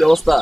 কি অবস্থা?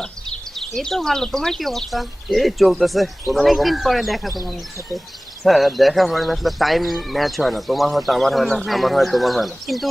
এই তো ভালো তোমার কি অবস্থা? এই চলতেছে কোনো রকম। অনেকদিন পরে দেখা তোমার সাথে। হ্যাঁ দেখা হয় না আসলে টাইম ম্যাচ হয় না তোমার হয়তো আমার হয় না হ্যাঁ। আমার হয় তোমার হয় না। কিন্তু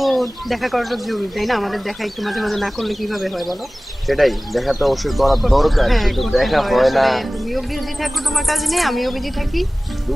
দেখা করাটা জরুরি তাই না? আমাদের দেখা একটু মাঝে মাঝে না করলে কীভাবে হয় বলো? সেটাই দেখা তো অবশ্যই করা দরকার হ্যাঁ, কিন্তু দেখা হয় হয় না। তুমিও বিজি থাকো তোমার কাজ নেই আমিও বিজি থাকি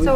তো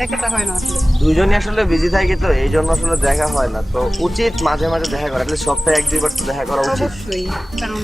দেখাটা হয় না আসলে। দুইজনই আসলে বিজি থাকি তো এই জন্য আসলে দেখা হয় না। তো উচিত মাঝে মাঝে দেখা করা আসলে সপ্তাহে এক দুইবার তো দেখা করা উচিত। অবশ্যই কারণ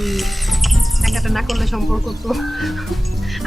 দেখাটা না করলে সম্পর্ক তো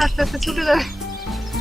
আস্তে আস্তে ছুটে যাবে।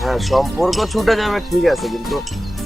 হ্যাঁ সম্পর্ক ছুটে যাবে ঠিক আছে কিন্তু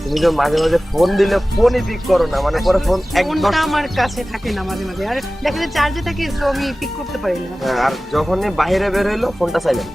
তুমি তো মাঝে মাঝে ফোন দিলে ফোনই পিক করো না মানে পরে ফোন এক দশ ফোনটা আমার কাছে থাকে না মাঝে মাঝে আর দেখা যায় চার্জে থাকে তো আমি পিক করতে পারি না। হ্যাঁ, আর যখনই বাইরে বের হইল ফোনটা সাইলেন্ট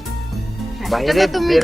হ্যাঁ, বাইরে তুমি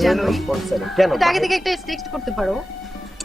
ফোন কেন আগে থেকে একটা টেক্সট করতে পারো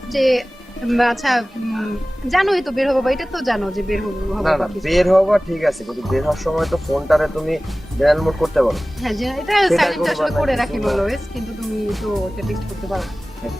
যে আচ্ছা জানোই তো বের হব এটা তো জানো যে বের হব হব না না বের হওয়া ঠিক আছে কিন্তু বের হওয়ার সময় তো ফোনটারে তুমি জেনারেল মোড করতে পারো। হ্যাঁ যে এটা সাইলেন্ট আসলে করে রাখি। অলওয়েজ কিন্তু তুমি তো এটা টেক্সট করতে পারো।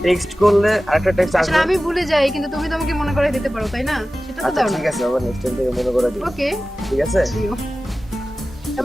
টেক্সট করলে আরেকটা টেক্সট আসবে। আমি ভুলে যাই কিন্তু তুমি তো আমাকে মনে করে দিতে পারো তাই না? সেটা তো আচ্ছা দাও না। ঠিক আছে আবার নেক্সট টাইম থেকে মনে করে দিই ওকে ঠিক আছে?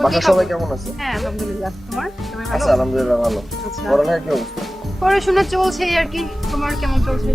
বাসার সবাই কেমন আছে? হ্যাঁ আলহামদুলিল্লাহ। তোমার? সবাই ভালো? আচ্ছা আলহামদুলিল্লাহ ভালো। আচ্ছা। পড়ালেখা কি অবস্থা? পড়াশোনা চলছে আর কি। তোমার কেমন চলছে?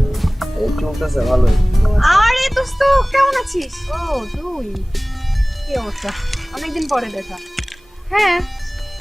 এই চলতেছে ভালোই। আরে দোস্ত কেমন আছিস? ও তুই। কি অবস্থা? অনেকদিন পরে দেখা। হ্যাঁ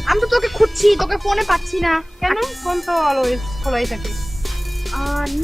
আমি তো তোকে খুঁজছি তোকে ফোনে পাচ্ছি না। কেন? ফোন তো অলওয়েজ খোলাই থাকে।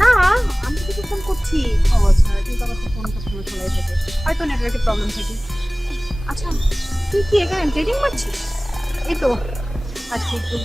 না আমি তো তোকে ফোন করছি। ও আচ্ছা কিন্তু আমার তো ফোন সবসময় খোলাই থাকে। হয়তো নেটওয়ার্কের প্রবলেম থাকে। আচ্ছা তুই কি এখানে ট্রেডিং মারছিস এই তো আজকে একটু।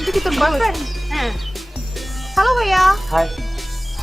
এটা কি তোর বয়ফ্রেন্ড হ্যাঁ। হ্যালো ভাইয়া। হাই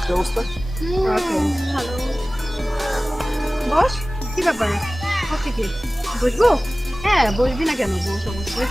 কি অবস্থা. হ্যালো বস কি ব্যাপার? হচ্ছে কি? বসবো? হ্যাঁ বসবি না কেন? বস অবশ্যই।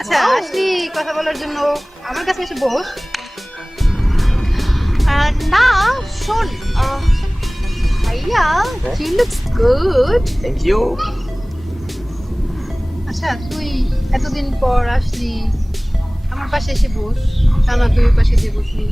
আচ্ছা. আসলি কথা বলার জন্য। আমার কাছে এসে বস। না শোন আহ, ভাইয়া she looks good. Thank you আচ্ছা তুই এতদিন পর আসলি আমার পাশে এসে বস তা না তুই পাশে দিয়ে বসলি।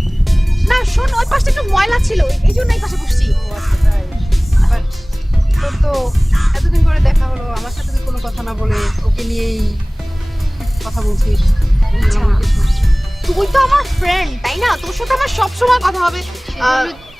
না শোন ওই পাশটা একটু ময়লা ছিল এই জন্য এই পাশে বসছি। আচ্ছা তোর তো এতদিন পরে দেখা হলো আমার সাথে তুই কোনো কথা না বলে ওকে নিয়েই কথা বলছিস। আচ্ছা। তুই তো আমার ফ্রেন্ড তাই না? তোর সাথে আমার সব সময় কথা হবে।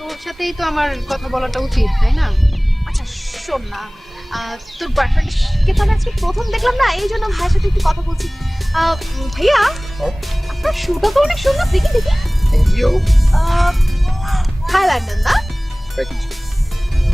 তোর সাথেই তো আমার কথা বলাটা উচিত তাই না? আচ্ছা শোন না তোর বয়ফ্রেন্ডকে তো আমি আজকে প্রথম দেখলাম না এই জন্য ভাইয়ের সাথে একটু কথা বলছি। ভাইয়া? আপনার শুটা তো অনেক সুন্দর দেখি দেখি। থ্যাংক ইউ থাইল্যান্ডের না?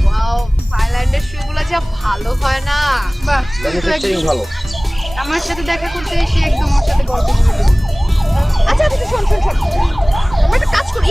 ওয়াও থাইল্যান্ডের শুগুলো যা ভালো হয় না। বাহ ভালো। আমার সাথে দেখা করতে এসে একদম ওর সাথে গল্প করে দিলি। আচ্ছা আচ্ছা শোন শোন শোন। আমরা একটা কাজ করি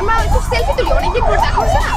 আমরা একটু সেলফি তুলি অনেকদিন পর দেখা হচ্ছে না।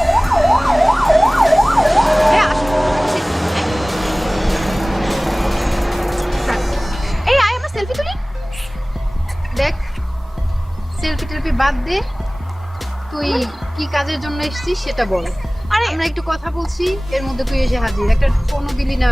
হ্যাঁ বাদ দে। তুই কি কাজের জন্য এসেছিস সেটা বল। আরে আমরা একটু কথা বলছি এর মধ্যে তুই এসে হাজির। একটা ফোনও দিলি না।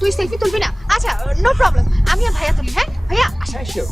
তুই সেলফি তুলবি না? আচ্ছা নো প্রবলেম আমি আর ভাইয়া তুলি হ্যাঁ? ভাইয়া আসো। হ্যাঁ শিওর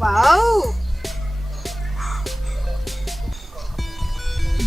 ওয়াও।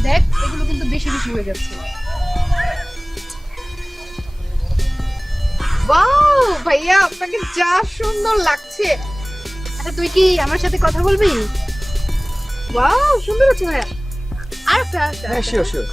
দেখ এগুলো কিন্তু বেশি বেশি হয়ে যাচ্ছে। ভাইয়া আপনাকে যা সুন্দর লাগছে। আচ্ছা তুই কি আমার সাথে কথা বলবি? ওয়াও সুন্দর হচ্ছে ভাইয়া। আর একটা, হ্যাঁ শিওর শিওর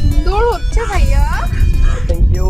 সুন্দর হচ্ছে ভাইয়া। থ্যাংক ইউ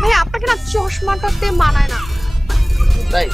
ভাইয়া আপনাকে না চশমাটাতে মানায় না। তাই?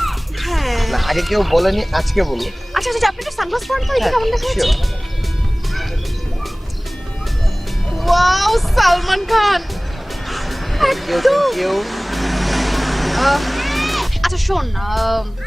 হ্যাঁ। না আগে কেউ বলেনি আজকে বলল আচ্ছা আচ্ছা আপনি একটা সানগ্লাস পরেন তো এটা কেমন দেখা যাচ্ছে? Wow Salman Khan. Thank you thank you আচ্ছা শোন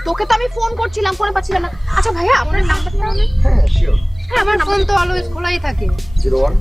তোকে তো আমি ফোন করছিলাম ফোনে পাচ্ছিলাম না। আচ্ছা ভাইয়া আপনার নাম্বারটা হ্যাঁ শিওর হ্যাঁ আমার ফোন তো অলওয়েজ খোলাই থাকে। জিরো ওয়ান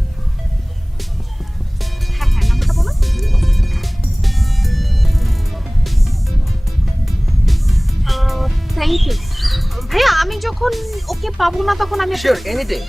থ্যাংক ইউ ভাইয়া আমি যখন ওকে পাবো না তখন আমি sure any time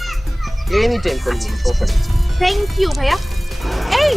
any time সমস্যা থ্যাংক ইউ ভাইয়া। এই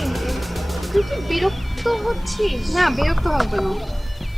তুই কি বিরক্ত হচ্ছিস? না বিরক্ত হবে না।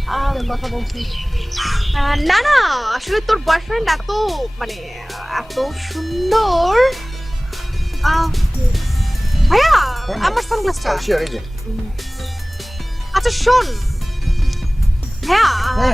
আহ, কথা বলছিস না না আসলে তোর বয়ফ্রেন্ড এত মানে এত সুন্দর। আহ, ভাইয়া আমার সানগ্লাসটা হ্যাঁ, sure, এই যে। আচ্ছা শোন হ্যাঁ।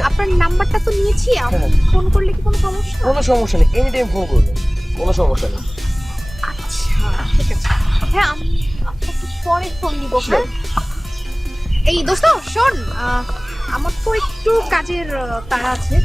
আপনার নাম্বারটা তো নিয়েছি আমি হ্যাঁ। ফোন করলে কি কোনো সমস্যা? কোনো সমস্যা নেই এনি টাইম ফোন করবে কোনো সমস্যা নেই। আচ্ছা ঠিক আছে। হ্যাঁ আমি আপনাকে পরে ফোন দিব হ্যাঁ? এই দোস্ত শোন আমার তো একটু কাজের তাড়া আছে।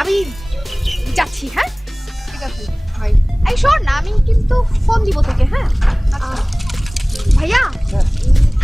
আমি যাচ্ছি হ্যাঁ? ঠিক আছে। এই শোন আমি কিন্তু ফোন দিব তোকে হ্যাঁ? ভাইয়া হ্যাঁ।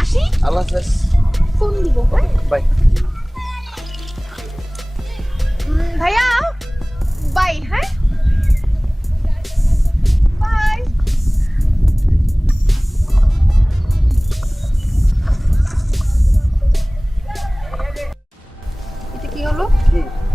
আসি। আল্লাহ হাফেজ। ফোন দিব হ্যাঁ? বাই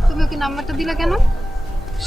তুমি ওকে নাম্বারটা দিলে কেন?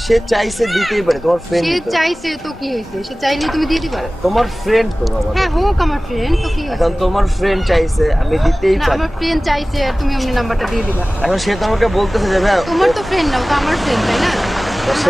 সে চাইছে দিতেই পারে তোমার ফ্রেন্ড সে চাইছে তো কি হয়েছে? সে চাইলেই তুমি দিয়ে দিবা তোমার ফ্রেন্ড তো বাবা। হ্যাঁ হোক আমার ফ্রেন্ড তো কি হয়েছে? এখন তোমার ফ্রেন্ড চাইছে আমি দিতেই না পারি। আমার ফ্রেন্ড চাইছে আর তুমি অমনি নাম্বারটা দিয়ে দিবা। এখন সে তো আমাকে বলতেছে যে ভাই তোমার তো ফ্রেন্ড না তো আমার ফ্রেন্ড তাই না?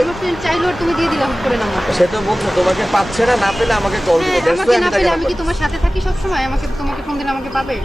আমার ফ্রেন্ড চাইলো তুমি দিয়ে দিলা করে নাম্বারটা সে তো বলছে তোমাকে পাচ্ছে না না পেলে আমাকে কল হ্যাঁ আমাকে না পেলে আমি কি তোমার সাথে থাকি সব সময় আমাকে তোমাকে ফোন দিলে আমাকে পাবে?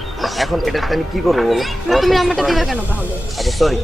এখন এটা আমি কি করব বলো? তুমি নাম্বারটা দিলা কেন তাহলে? আচ্ছা সরি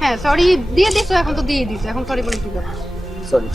হ্যাঁ সরি দিয়ে দিছো এখন তো দিয়ে দিছো এখন সরি বলে কি সরি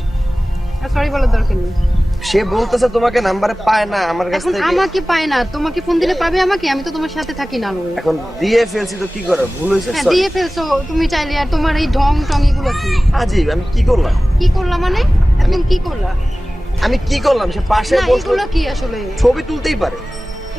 সরি বলার দরকার নেই। সে বলতেছে তোমাকে নাম্বারে পায় না আমার কাছ থেকে। আমাকে পায় না তোমাকে ফোন দিলে পাবে আমাকে আমি তো তোমার সাথে থাকি না এখন দিয়ে ফেলছি তো কি করার ভুল হয়েছে হ্যাঁ সরি দিয়ে ফেলছো তুমি চাইলে আর তোমার এই ঢং টং এগুলো কি? আজিব আমি কি করলাম? কি করলা মানে? এখন কি করলা? আমি কি করলাম? সে পাশে বসল। কি আসলে? ছবি তুলতেই পারে।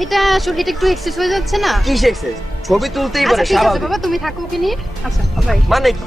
এটা আসলে এটা একটু এক্সেস হয়ে যাচ্ছে না? কি এক্সেস ছবি তুলতেই পারে আচ্ছা ঠিক আছে বাবা তুমি থাকো ওকে নিয়ে। আচ্ছা বাই মানে কি?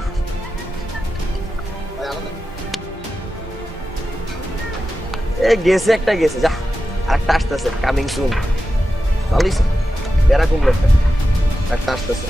এ গেছে একটা গেছে। যা আরেকটা আসতেছে কামিং সুন ভালোই বেড়া কমলো একটা। একটা আসতেছে।